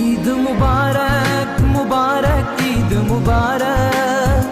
ঈদ മുബാരക് മുബാരക് ഈദ് മുബാരക്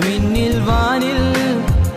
വിണ്ണിൽ വാനിൽ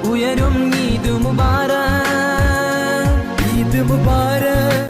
ഉയരും ഈദ് മുബാരക് ഈദ് മുബാരക്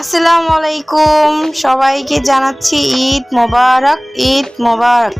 আসসালামু আলাইকুম সবাইকে জানাচ্ছি ঈদ মোবারক ঈদ মোবারক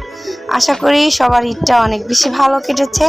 আশা করি সবার ঈদটা অনেক বেশি ভালো কেটেছে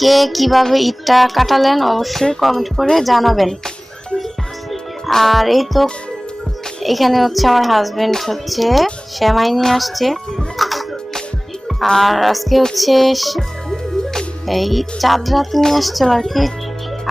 কে কিভাবে ঈদটা কাটালেন অবশ্যই কমেন্ট করে জানাবেন আর এই তো এখানে হচ্ছে আমার হাজবেন্ড হচ্ছে, শ্যামাই নিয়ে আসছে। আর আজকে হচ্ছে এই চাঁদ রাত নিয়ে আসছিল আর কি।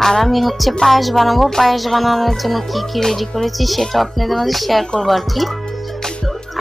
আর আমি হচ্ছে পায়েস বানাবো। পায়েস বানানোর জন্য কি কি রেডি করেছি সেটা আপনাদের মাঝে শেয়ার করব আর কি।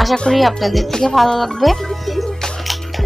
আশা করি আপনাদের থেকে ভালো লাগবে।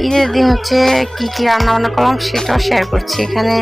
ঈদের দিন হচ্ছে কি কি রান্না বান্না করলাম সেটাও শেয়ার করছি। এখানে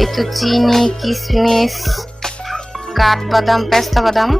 এই তো চিনি কিশমিশ কাঠবাদাম পেস্তা বাদাম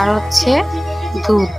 আর হচ্ছে দুধ।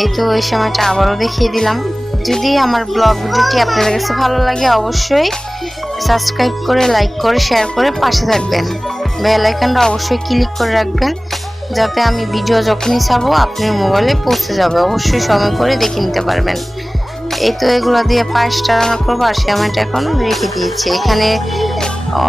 এই তো ওই সময়টা আবারও দেখিয়ে দিলাম। যদি আমার ব্লগ ভিডিওটি আপনাদের কাছে ভালো লাগে, অবশ্যই সাবস্ক্রাইব করে, লাইক করে, শেয়ার করে পাশে থাকবেন। বেল আইকনটা অবশ্যই ক্লিক করে রাখবেন, যাতে আমি ভিডিও যখনই ছাড়বো, আপনার মোবাইলে পৌঁছে যাবে। অবশ্যই সময় করে দেখে নিতে পারবেন। এই তো এগুলো দিয়ে পায়েসটা রান্না করব, আর সেমাইটা এখন রেখে দিয়েছি। এখানে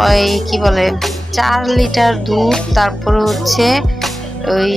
ওই কি বলে, চার লিটার দুধ, তারপরে হচ্ছে ওই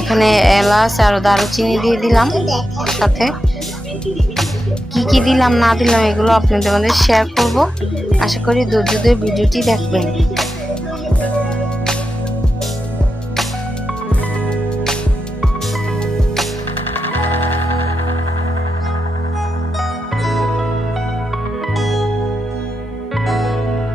এখানে এলাচ আর দারুচিনি দিয়ে দিলাম সাথে। কি কি দিলাম না দিলাম এগুলো আপনাদের মধ্যে শেয়ার করব। আশা করি দূর ধরে ভিডিওটি দেখবেন।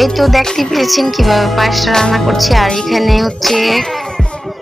এই তো দেখতে পেরেছেন কীভাবে পায়েসটা রান্না করছি। আর এখানে হচ্ছে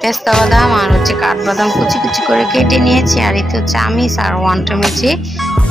পেস্তা বাদাম আর হচ্ছে কাঠবাদাম কুচি কুচি করে কেটে নিয়েছি। আর এতে হচ্ছে আমিষ আর ওয়ান যে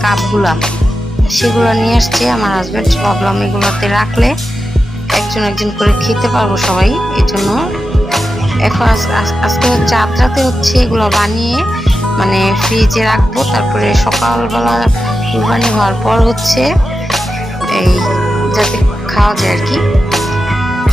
কাপগুলা, সেগুলো নিয়ে আসছে আমার হাজব্যান্ড ভাবলাম এগুলোতে রাখলে একজন একজন করে খেতে পারব সবাই এই জন্য এখন আজ- আজ- আজকে হচ্ছে আদ্রাতে হচ্ছে এগুলো বানিয়ে মানে ফ্রিজে রাখব। তারপরে সকালবেলা কুরবানি হওয়ার পর হচ্ছে এই যাতে খাওয়া যায় আর কি।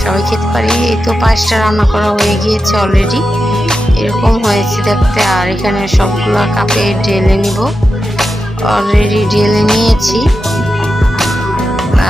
সবাই খেতে পারি। এই তো পায়েসটা রান্না করা হয়ে গিয়েছে অলরেডি এরকম হয়েছে দেখতে। আর এখানে সবগুলো কাপে ঢেলে নিব। অলরেডি ঢেলে নিয়েছি।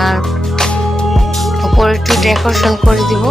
আর উপরে একটু ডেকোরেশন করে দিব।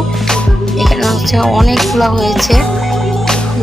এখানে হচ্ছে অনেকগুলো হয়েছে।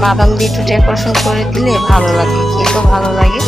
বাদাম দিয়ে একটু ডেকোরেশন করে দিলে ভালো লাগে। খেতেও ভালো লাগে।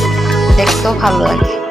দেখতেও ভালো লাগে।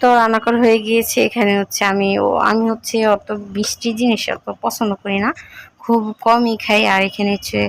তো রান্না করা হয়ে গিয়েছে। এখানে হচ্ছে আমি আমি হচ্ছে অত বৃষ্টি জিনিস অত পছন্দ করি না। খুব কমই খাই। আর এখানে হচ্ছে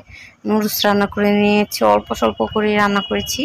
নুডলস রান্না করে নিয়েছি। অল্প স্বল্প করে রান্না করেছি।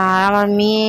আর আমার মেয়ে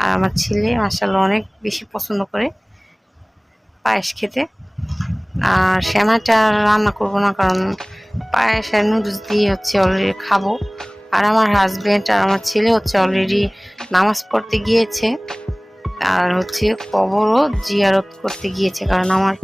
আর আমার ছেলে মাসাল্লাহ অনেক বেশি পছন্দ করে পায়েস খেতে। আর শ্যামাটা রান্না করব না কারণ পায়েস আর নুডলস দিয়ে হচ্ছে অলরেডি খাব। আর আমার হাজবেন্ড আর আমার ছেলে হচ্ছে অলরেডি নামাজ পড়তে গিয়েছে। আর হচ্ছে কবরও জিয়ারত করতে গিয়েছে, কারণ আমার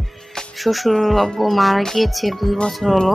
শ্বশুর আব্বু মারা গিয়েছে, দুই বছর হলো।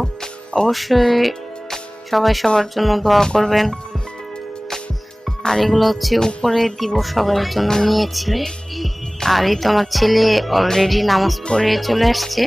অবশ্যই সবাই সবার জন্য দোয়া করবেন। আর এগুলো হচ্ছে উপরে দিব সবার জন্য নিয়েছি। আর এই তো আমার ছেলে অলরেডি নামাজ পড়ে চলে আসছে।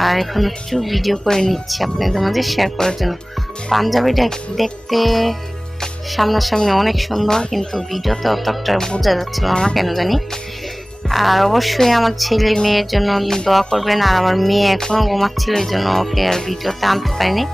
আর এখন একটু ভিডিও করে নিচ্ছি আপনাদের মাঝে শেয়ার করার জন্য। পাঞ্জাবিটা দেখতে সামনাসামনি অনেক সুন্দর, কিন্তু ভিডিওতে অতটা বোঝা যাচ্ছিল না, কেন জানি। আর অবশ্যই আমার ছেলে মেয়ের জন্য দোয়া করবেন, আর আমার মেয়ে এখনও ঘুমাচ্ছিল, এই জন্য ওকে আর ভিডিওতে আনতে পারিনি।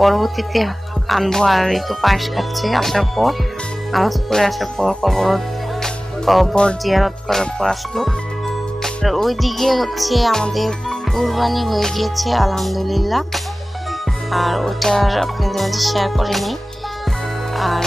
পরবর্তীতে আনব, আর এই তো পায়েস খাচ্ছে। আসার পর নামাজ পড়ে আসার পর কবর কবর জিয়ারত করার পর আসলো। আর ওইদিকে হচ্ছে আমাদের কুরবানি হয়ে গিয়েছে, আলহামদুলিল্লাহ। আর ওটার আপনাদের মাঝে শেয়ার করে নেই। আর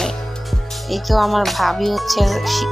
এই তো আমার ভাবি হচ্ছে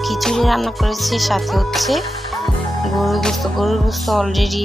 খিচুড়ি রান্না করেছে, সাথে হচ্ছে গরুর গোস্ত। গরুর গোস্ত অলরেডি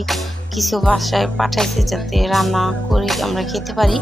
কিছু বাসায় পাঠাইছে যাতে রান্না করে, আমরা খেতে পারি।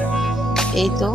এই তো,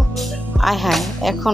আয় হ্যাঁ এখন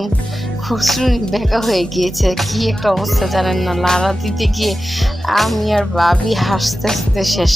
খুচরুনি বেকা হয়ে গিয়েছে। কি একটা অবস্থা জানেন না, লাড়া দিতে গিয়ে আমি আর ভাবি হাসতে হাসতে শেষ।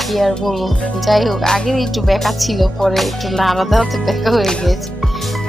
কি আর বলব, যাই হোক, আগের একটু বেকা ছিল, পরে একটু নাড়া দেওয়াতে বেকা হয়ে গিয়েছে।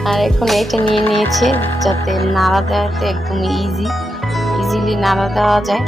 আর এখন এটা নিয়ে নিয়েছে যাতে নাড়া দেওয়াতে একদম ইজি ইজিলি নাড়া দেওয়া যায়।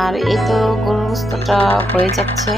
আর এই তো গরুর গোস্তটা হয়ে যাচ্ছে।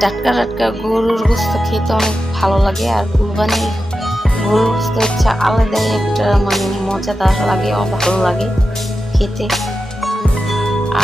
টাটকা টাটকা গরুর গোস্ত খেতে অনেক ভালো লাগে আর কুরবানির গরুর গোস্ত হচ্ছে আলাদাই একটা মানে মজাদার লাগে ভালো লাগে খেতে।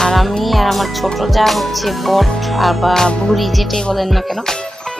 আর আমি আর আমার ছোট যা হচ্ছে বট আর বা বুড়ি যেটাই বলেন না কেন,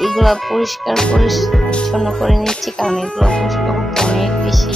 এগুলো পরিষ্কার পরিচ্ছন্ন করে নিচ্ছি, কারণ এগুলো করতে অনেক বেশি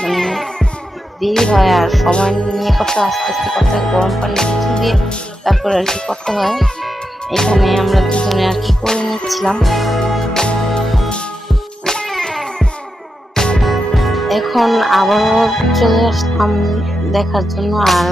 মানে দেরি হয় আর সময় নিয়ে করতে আস্তে আস্তে করতে হয় গরম পানি কিছু দিয়ে তারপরে আর কি করতে হয়। এখানে আমরা দুজনে আর কি করে নিচ্ছিলাম। এখন আবারও চলে আসলাম দেখার জন্য, আর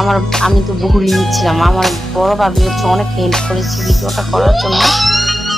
আমার, আমি তো বহুরি নিচ্ছিলাম। আমার বড় ভাবি হচ্ছে অনেক হেল্প করেছে ভিডিওটা করার জন্য,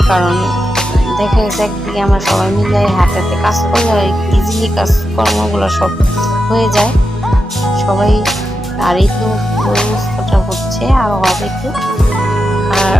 কারণ দেখা গেছে একদিকে আমরা সবাই মিলে হাতে কাজ করলে ইজিলি কাজ কর্মগুলো সব হয়ে যায়। সবাই আর এই তো ব্যবস্থাটা হচ্ছে আর হবে একটু। আর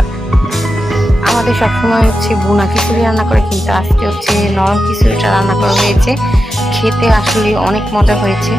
আমাদের সবসময় হচ্ছে বুনা খিচুড়ি রান্না করে, কিন্তু আজকে হচ্ছে নরম খিচুড়িটা রান্না করা হয়েছে। খেতে আসলে অনেক মজা হয়েছে।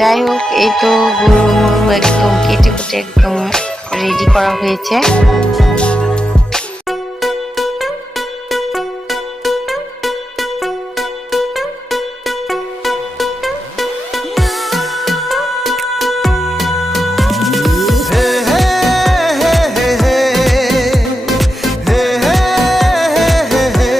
যাই হোক এই তো গরু একদম কেটে কুটে একদম রেডি করা হয়েছে।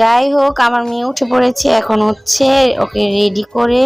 যাই হোক আমার মেয়ে উঠে পড়েছে এখন হচ্ছে ওকে রেডি করে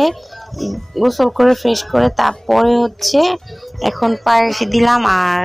গোসল করে ফ্রেশ করে তারপরে হচ্ছে এখন পায়েস দিলাম আর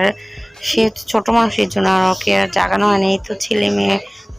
সে হচ্ছে ছোট মানুষের জন্য আর ওকে আর জাগানো হয়নি এই তো ছেলে মেয়ে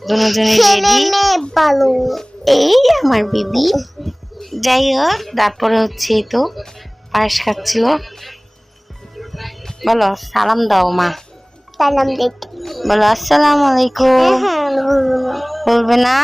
দুজনে রেডি ভালো। এই আমার বেবি যাই হোক তারপরে হচ্ছে এই তো পায়েস খাচ্ছিল। বলো সালাম দাও মা। সালাম দেখ বলো আসসালামু আলাইকুম। বলবে না।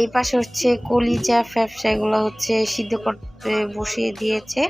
এই পাশে হচ্ছে কলিজা, ফ্যাপসা এগুলো হচ্ছে সিদ্ধ করতে বসিয়ে দিয়েছে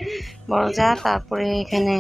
বড়জা। তারপরে এখানে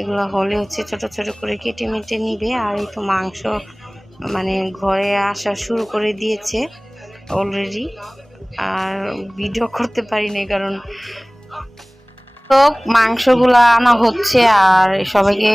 এগুলো হলে হচ্ছে ছোট ছোট করে কেটে মেটে নিবে। আর এই তো মাংস মানে ঘরে আসা শুরু করে দিয়েছে অলরেডি আর ভিডিও করতে পারিনি কারণ তো মাংসগুলো আনা হচ্ছে আর সবাইকে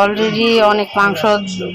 অলরেডি অনেক মাংস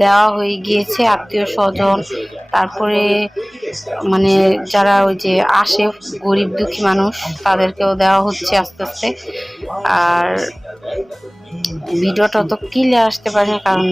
দেওয়া হয়ে গিয়েছে, আত্মীয় স্বজন। তারপরে মানে যারা ওই যে আসে, গরিব দুঃখী মানুষ, তাদেরকেও দেওয়া হচ্ছে আস্তে আস্তে। আর ভিডিওটা তো ক্লিয়ার আসতে পারে কারণ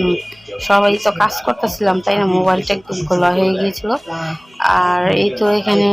সবাই তো কাজ করতেছিলাম, তাই না? মোবাইলটা একটু খোলা হয়ে গিয়েছিল। আর এই তো এখানে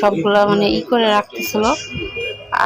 সবগুলো মানে ই করে রাখতেছিল।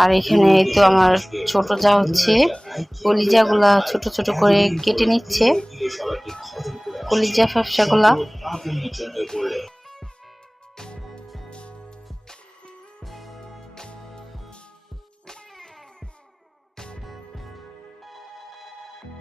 আর এখানে এই তো আমার ছোট যা হচ্ছে, কলিজাগুলা ছোট ছোট করে কেটে নিচ্ছে। কলিজা ফ্যাপসাগুলা।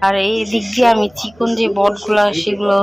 আর এই দিক দিয়ে আমি চিকন যে বটগুলো, সেগুলো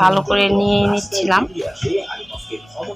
ভালো করে নিয়ে নিচ্ছিলাম।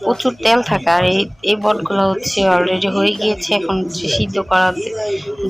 প্রচুর তেল থাকে আর এই এই বটগুলো হচ্ছে অলরেডি হয়ে গিয়েছে, এখন সিদ্ধ করা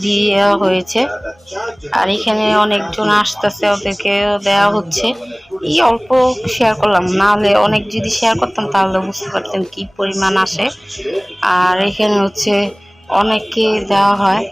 দেওয়া হয়েছে। আর এখানে অনেকজন আসতেছে, ওদেরকে দেওয়া হচ্ছে। এই অল্প শেয়ার করলাম, নাহলে অনেক যদি শেয়ার করতাম তাহলে বুঝতে পারতেন কী পরিমাণ আসে। আর এখানে হচ্ছে অনেককে দেওয়া হয়।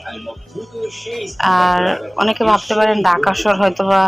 আর অনেকে ভাবতে পারেন ডাকাসর হয়তো বা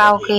কাউকে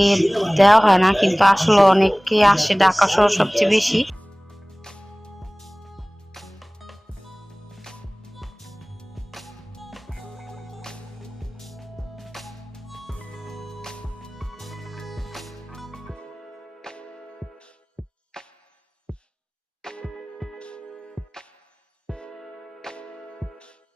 দেওয়া হয় না, কিন্তু আসলে অনেকে আসে ডাকাসর সবচেয়ে বেশি।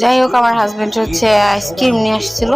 যাই হোক, আমার হাজব্যান্ড হচ্ছে আইসক্রিম নিয়ে আসছিল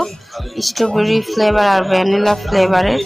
স্ট্রবেরি ফ্লেভার আর ভ্যানিলা ফ্লেভারের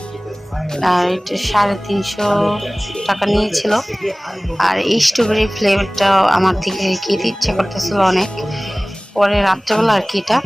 আর এটা সাড়ে তিনশো টাকা নিয়েছিল। আর এই স্ট্রবেরি ফ্লেভারটা আমার থেকে খেতে ইচ্ছে করতেছিল অনেক। পরে রাত্রেবেলা আর কি এটা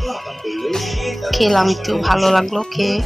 খেলাম, একটু ভালো লাগল, খেয়ে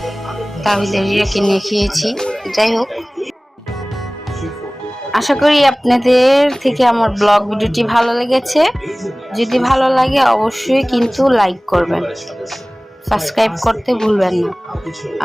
তাবিদের কিনে খেয়েছি। যাই হোক, আশা করি আপনাদের থেকে আমার ব্লগ ভিডিওটি ভালো লেগেছে। যদি ভালো লাগে অবশ্যই কিন্তু লাইক করবেন। সাবস্ক্রাইব করতে ভুলবেন না।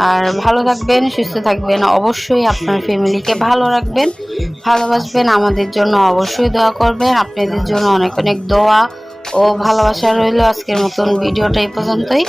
আর ভালো থাকবেন, সুস্থ থাকবেন, অবশ্যই আপনার ফ্যামিলিকে ভালো রাখবেন, ভালোবাসবেন, আমাদের জন্য অবশ্যই দোয়া করবেন। আপনাদের জন্য অনেক অনেক দোয়া ও ভালোবাসা রইল আজকের মতন ভিডিওটা এই পর্যন্তই।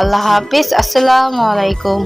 আল্লাহ হাফিজ, আসসালামু আলাইকুম।